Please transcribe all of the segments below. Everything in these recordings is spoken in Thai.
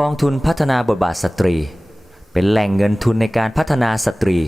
กองทุนพัฒนาบทบาทสตรี เป็นแหล่งเงินทุนในการพัฒนาสตรี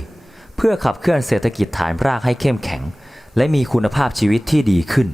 เพื่อขับเคลื่อนเศรษฐกิจฐานรากให้เข้มแข็ง และมีคุณภาพชีวิตที่ดีขึ้น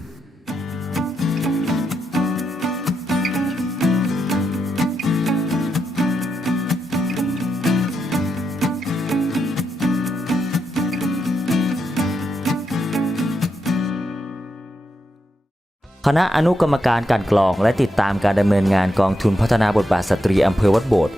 ณะอนุกรรมการการกรองและติดตามการดำเนินงานกองทุนพัฒนาบทบาทสตรีอำเภอวัดโบสถ์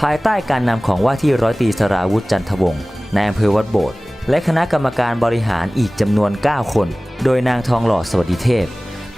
ภายใต้การนำของว่าที่ร้อยตรีสราวุฒิจันทวงศ์ในอำเภอวัดโบสถ์และคณะกรรมการบริหารอีกจำนวน 9 คน โดยนางทองหล่อสวัสดิเทพ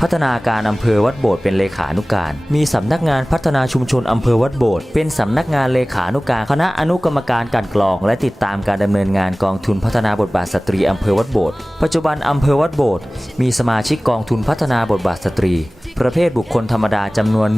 พัฒนาการอำเภอวัดโบสถ์เป็นเลขานุการ มีสำนักงานพัฒนาชุมชนอำเภอวัดโบสถ์เป็นสำนักงานเลขานุการคณะอนุกรรมการกลันกรอง และติดตามการดำเนินงานกองทุนพัฒนาบทบาทสตรีอำเภอวัดโบสถ์ปัจจุบันอำเภอวัดโบสถ์มีสมาชิกกองทุนพัฒนาบทบาทสตรี ประเภทบุคคลธรรมดาจำนวน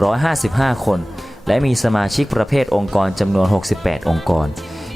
1155 คน และมีสมาชิกประเภทองค์กรจำนวน 68 องค์กร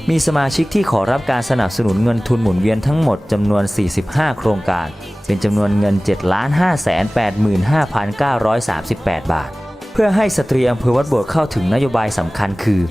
มีสมาชิกที่ขอรับการสนับสนุนเงินทุนหมุนเวียนทั้งหมดจำนวน 45 โครงการ เป็นจำนวนเงิน 7,585,938 บาท เพื่อให้สตรีอำเภอวัดโบสถ์เข้าถึงนโยบายสำคัญคือ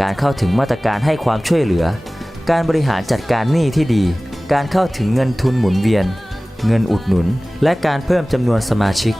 การเข้าถึงมาตรการให้ความช่วยเหลือ การบริหารจัดการหนี้ที่ดี การเข้าถึงเงินทุนหมุนเวียน เงินอุดหนุน และการเพิ่มจำนวนสมาชิก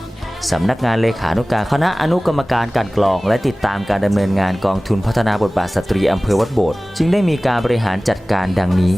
สำนักงานเลขานุการคณะอนุกรรมการกลันกรองและติดตามการดำเนินงานกองทุนพัฒนาบทบาทสตรีอำเภอวัดโบสถ์จึงได้มีการบริหารจัดการดังนี้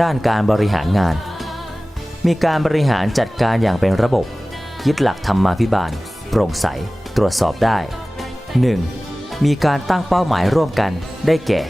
ด้านการบริหารงาน มีการบริหารจัดการอย่างเป็นระบบ ยึดหลักธรรมาภิบาล โปร่งใส ตรวจสอบได้ 1. มีการตั้งเป้าหมายร่วมกัน ได้แก่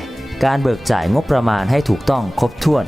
การเบิกจ่ายงบประมาณให้ถูกต้องครบถ้วน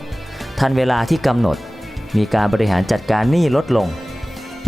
ทันเวลาที่กำหนด มีการบริหารจัดการหนี้ลดลง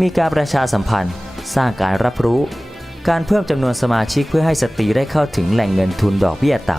มีการประชาสัมพันธ์ สร้างการรับรู้ การเพิ่มจำนวนสมาชิกเพื่อให้สตรีได้เข้าถึงแหล่งเงินทุนดอกเบี้ยต่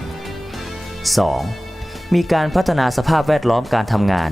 ำ 2. มีการพัฒนาสภาพแวดล้อมการทำงาน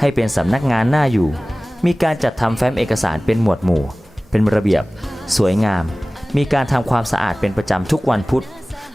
ให้เป็นสำนักงานหน้าอยู่ มีการจัดทำแฟ้มเอกสารเป็นหมวดหมู่ เป็นระเบียบ สวยงาม มีการทำความสะอาดเป็นประจำทุกวันพุธ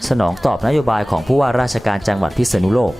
สนองตอบนโยบายของผู้ว่าราชการจังหวัดพิษณุโลก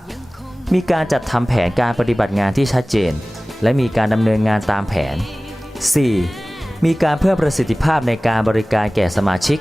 3. มีการจัดทำแผนการปฏิบัติงานที่ชัดเจน และมีการดำเนินงานตามแผน 4. มีการเพิ่มประสิทธิภาพในการบริการแก่สมาชิก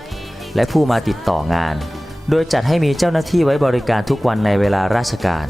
และผู้มาติดต่องาน โดยจัดให้มีเจ้าหน้าที่ไว้บริการทุกวันในเวลาราชการ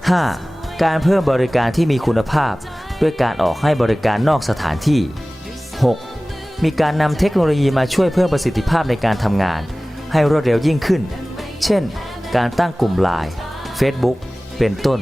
5. การเพิ่มบริการที่มีคุณภาพ ด้วยการออกให้บริการนอกสถานที่ 6. มีการนำเทคโนโลยีมาช่วยเพิ่มประสิทธิภาพในการทำงาน ให้รวดเร็วยิ่งขึ้น เช่น การตั้งกลุ่มไลน์ Facebook เป็นต้น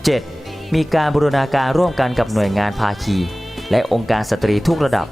7. มีการบูรณาการร่วมกันกับหน่วยงานภาคี และองค์การสตรีทุกระดับ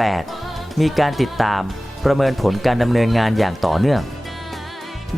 8. มีการติดตามประเมินผลการดำเนินงานอย่างต่อเนื่อง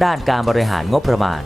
ด้านการบริหารงบประมาณ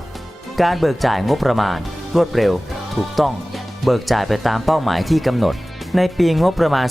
การเบิกจ่ายงบประมาณ รวดเร็ว ถูกต้อง เบิกจ่ายไปตามเป้าหมายที่กำหนด ในปีงบประมาณ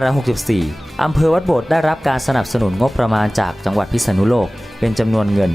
2564 อำเภอวัดโบสถ์ได้รับการสนับสนุนงบประมาณจากจังหวัดพิษณุโลก เป็นจำนวนเงิน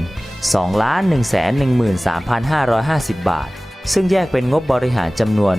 2,113,550 บาท ซึ่งแยกเป็นงบบริหารจำนวน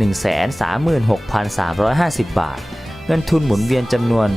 136,350 บาท เงินทุนหมุนเวียนจำนวน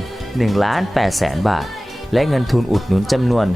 1,800,000บาท และเงินทุนอุดหนุนจำนวน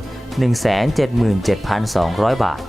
177,200 บาท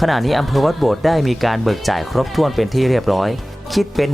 ขณะนี้อำเภอวัดโบสถ์ได้มีการเบิกจ่ายครบถ้วนเป็นที่เรียบร้อย คิดเป็น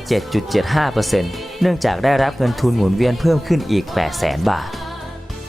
137.75%เนื่องจากได้รับเงินทุนหมุนเวียนเพิ่มขึ้นอีก 800,000บาท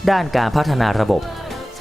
ด้านการพัฒนาระบบ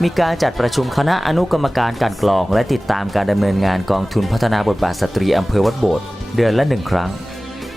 มีการจัดประชุมคณะอนุกรรมการกลันกรอง และติดตามการดำเนินงานกองทุนพัฒนาบทบาทสตรีอำเภอวัดโบสถ์ เดือนละหนึ่งครั้ง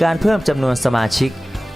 การเพิ่มจำนวนสมาชิก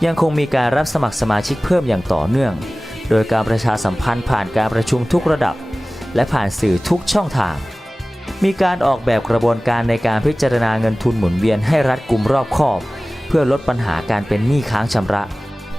ยังคงมีการรับสมัครสมาชิกเพิ่มอย่างต่อเนื่อง โดยการประชาสัมพันธ์ผ่านการประชุมทุกระดับ และผ่านสื่อทุกช่องทาง มีการออกแบบกระบวนการในการพิจารณาเงินทุนหมุนเวียนให้รัดกุมรอบคอบ เพื่อลดปัญหาการเป็นหนี้ค้างชำระ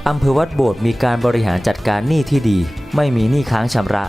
อำเภอวัดโบสถ์มีการบริหารจัดการหนี้ที่ดี ไม่มีหนี้ค้างชำระ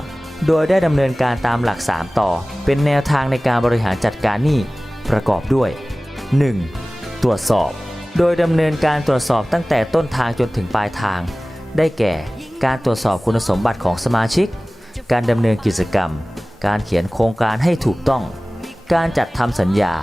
โดยได้ดำเนินการตามหลัก 3 ต่อ เป็นแนวทางในการบริหารจัดการหนี้ประกอบด้วย 1. ตรวจสอบ โดยดำเนินการตรวจสอบตั้งแต่ต้นทางจนถึงปลายทาง ได้แก่การตรวจสอบคุณสมบัติของสมาชิก การดำเนินกิจกรรม การเขียนโครงการให้ถูกต้อง การจัดทำสัญญา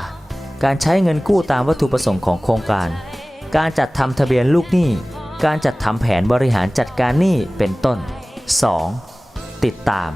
การใช้เงินกู้ตามวัตถุประสงค์ของโครงการ การจัดทำทะเบียนลูกหนี้ การจัดทำแผนบริหารจัดการหนี้เป็นต้น 2. ติดตาม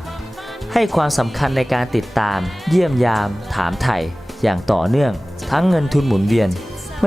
ให้ความสำคัญในการติดตาม เยี่ยมยาม ถามไถ่อย่างต่อเนื่อง ทั้งเงินทุนหมุนเวียน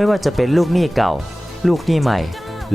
ไม่ว่าจะเป็นลูกหนี้เก่า ลูกหนี้ใหม่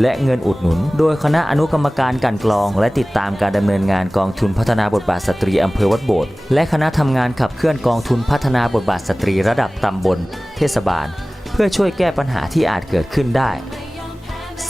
และเงินอุดหนุน โดยคณะอนุกรรมการกันกรอง และติดตามการดำเนินงานกองทุนพัฒนาบทบาทสตรีอำเภอวัดโบสถ์และคณะทำงานขับเคลื่อนกองทุนพัฒนาบทบาทสตรีระดับตำบล เทศบาล เพื่อช่วยแก้ปัญหาที่อาจเกิดขึ้นได้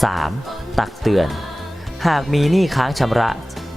3. ตักเตือน หากมีหนี้ค้างชำระ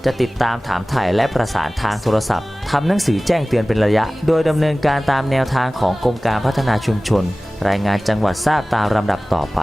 จะติดตามถามถ่ายและประสานทางโทรศัพท์ทำหนังสือแจ้งเตือนเป็นระยะ โดยดำเนินการตามแนวทางของกรมการพัฒนาชุมชน รายงานจังหวัดทราบตามลำดับต่อไป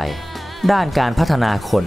ด้านการพัฒนาคน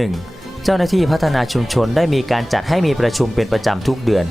1. เจ้าหน้าที่พัฒนาชุมชนได้มีการจัดให้มีประชุมเป็นประจำทุกเดือน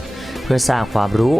เพื่อสร้างความรู้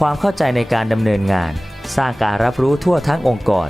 ความเข้าใจในการดำเนินงาน สร้างการรับรู้ทั่วทั้งองค์กร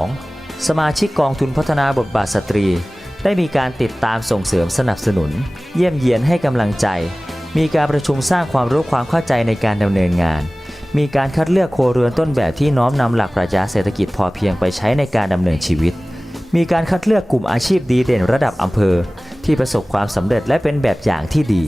2. สมาชิกกองทุนพัฒนาบทบาทสตรี ได้มีการติดตามส่งเสริมสนับสนุน เยี่ยมเยียนให้กำลังใจ มีการประชุมสร้างความรู้ความเข้าใจในการดำเนินงาน มีการคัดเลือกโครเรือนต้นแบบที่น้อมนำหลักปรัชญาเศรษฐกิจพอเพียงไปใช้ในการดำเนินชีวิต มีการคัดเลือกกลุ่มอาชีพดีเด่นระดับอำเภอ ที่ประสบความสำเร็จและเป็นแบบอย่างที่ดี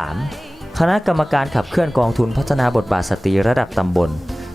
3. คณะกรรมการขับเคลื่อนกองทุนพัฒนาบทบาทสตรีระดับตำบล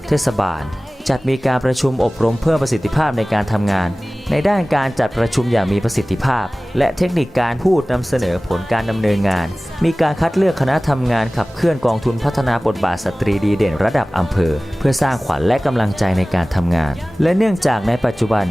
เทศบาล จัดมีการประชุมอบรมเพิ่มประสิทธิภาพในการทำงาน ในด้านการจัดประชุมอย่างมีประสิทธิภาพ และเทคนิคการพูดนำเสนอผลการดำเนินงาน มีการคัดเลือกคณะทำงานขับเคลื่อนกองทุนพัฒนาบทบาทสตรีดีเด่นระดับอำเภอ เพื่อสร้างขวัญและกำลังใจในการทำงาน และเนื่องจากในปัจจุบัน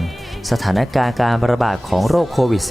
สถานการณ์การระบาดของโรคโควิด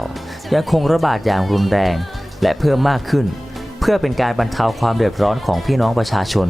-19 ยังคงระบาดอย่างรุนแรง และเพิ่มมากขึ้น เพื่อเป็นการบรรเทาความเดือดร้อนของพี่น้องประชาชน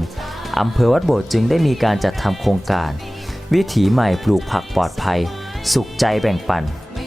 อำเภอวัดโบสถ์จึงได้มีการจัดทำโครงการ วิถีใหม่ปลูกผักปลอดภัย สุขใจแบ่งปัน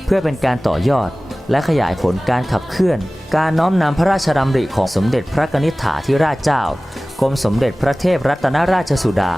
เพื่อเป็นการต่อยอด และขยายผลการขับเคลื่อน การน้อมนำพระราชดำริของสมเด็จพระนิษฐาธิราชเจ้ากรมสมเด็จพระเทพรัตนราชสุดา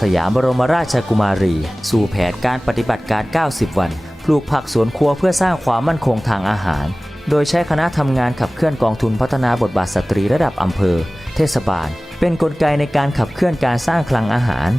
สยามบรมราชกุมารี สู่แผนการปฏิบัติการ 90 วัน ปลูกผักสวนครัวเพื่อสร้างความมั่นคงทางอาหาร โดยใช้คณะทำงานขับเคลื่อนกองทุนพัฒนาบทบาทสตรีระดับอำเภอ เทศบาล เป็นนกลไกในการขับเคลื่อนการสร้างคลังอาหาร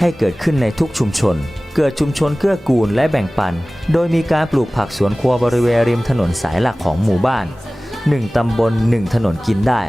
ให้เกิดขึ้นในทุกชุมชน เกิดชุมชนเกื้อกูลและแบ่งปัน โดยมีการปลูกผักสวนครัวบริเวณริมถนนสายหลักของหมู่บ้าน 1 ตำบล 1 ถนนกินได้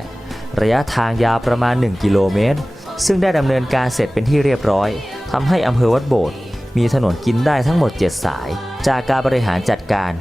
ระยะทางยาวประมาณ 1 กิโลเมตร ซึ่งได้ดำเนินการเสร็จเป็นที่เรียบร้อยทำให้อำเภอวัดโบสถ์มีถนนกินได้ทั้งหมด 7 สาย จากการบริหารจัดการ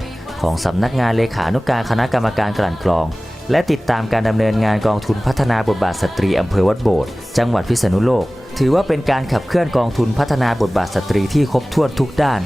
ของสำนักงานเลขานุการคณะกรรมการกลั่นกรอง และติดตามการดำเนินงานกองทุนพัฒนาบทบาทสตรีอำเภอวัดโบสถ์จังหวัดพิษณุโลก ถือว่าเป็นการขับเคลื่อนกองทุนพัฒนาบทบาทสตรีที่ครบถ้วนทุกด้าน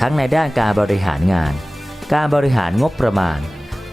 ทั้งในด้านการบริหารงาน การบริหารงบประมาณ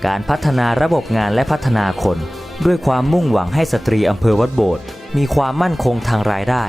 การพัฒนาระบบงานและพัฒนาคน ด้วยความมุ่งหวังให้สตรีอำเภอวัดโบสถ์มีความมั่นคงทางรายได้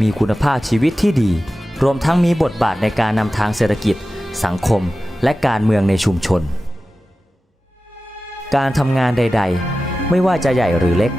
มีคุณภาพชีวิตที่ดี รวมทั้งมีบทบาทในการนำทางเศรษฐกิจ สังคม และการเมืองในชุมชน การทำงานใด ๆ ไม่ว่าจะใหญ่หรือเล็ก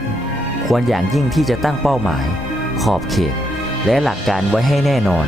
ควรอย่างยิ่งที่จะตั้งเป้าหมาย ขอบเขต และหลักการไว้ให้แน่นอน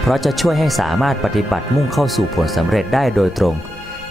เพราะจะช่วยให้สามารถปฏิบัติมุ่งเข้าสู่ผลสำเร็จได้โดยตรง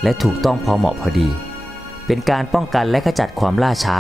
และถูกต้องพอเหมาะพอดี เป็นการป้องกันและขจัดความล่าช้า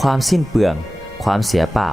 ความสิ้นเปลือง ความเสียเปล่า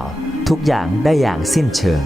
ทุกอย่างได้อย่างสิ้นเชิง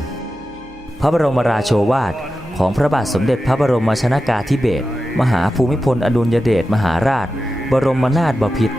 พระบรมราโชวาท ของพระบาทสมเด็จพระบรมชนากาธิเบศรมหาภูมิพลอดุลยเดชมหาราช บรมนาถบพิตร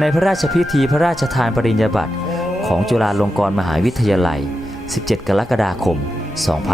ในพระราชพิธีพระราชทานปริญญาบัตรของจุฬาลงกรณ์มหาวิทยาลัย 17 กรกฎาคม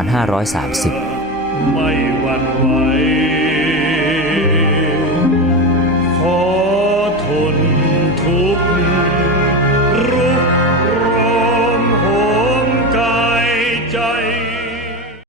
2530 ไม่หวั่นไหว